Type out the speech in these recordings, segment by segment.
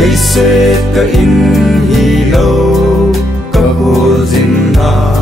thấy sẽ cả in hi lâu ka hu dinh na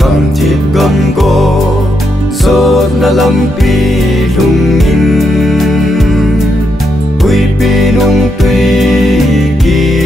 gam thịt gam go zot na lâm pi lung in. Hui pi nung tuy kỳ,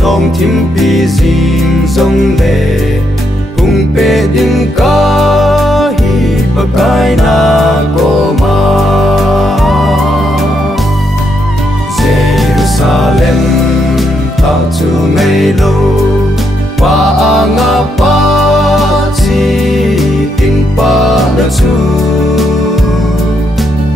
nong thim pi dinh song lệ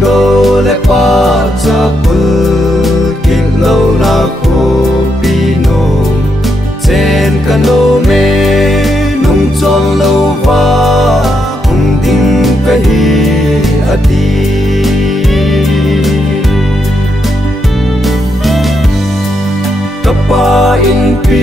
kinh đô le pa cha pu kin lâu na ko pi no chen ka no me nung chon lâu va hung ding ka hi ati kapa in pi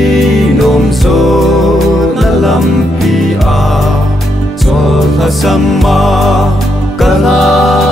nom so na lam pi a. Cho la samma kala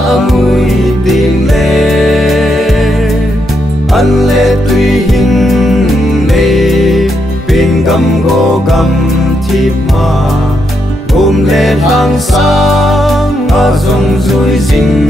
tình lê, ăn an tuy hình hin bên pin gô go gam mà hôm ôm le lang ở dòng zong zui zing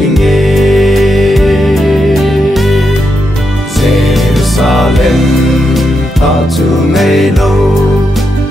in nghe Jerusalem, ta chu ngày lâu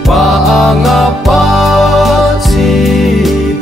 pa ngã pa chi,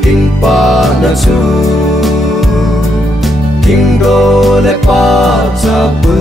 tình pa na chu kinh đô le pa cha pu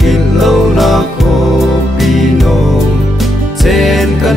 kin lâu na ko pi no chen ka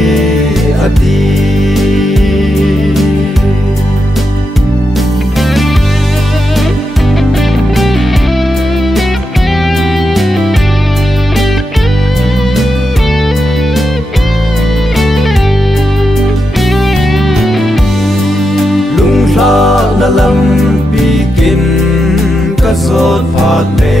zot phat le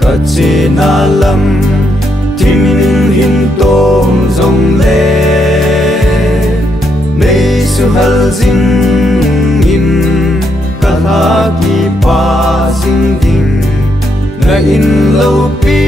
ka chi na lam tim hin tom zong le nei su hal zin in ka ha ki pa sing ding na in lo pi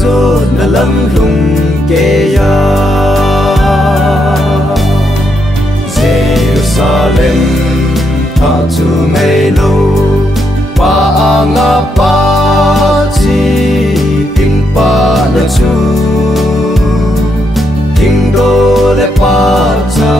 zot na lam lung ke ya. chu king do le pa cha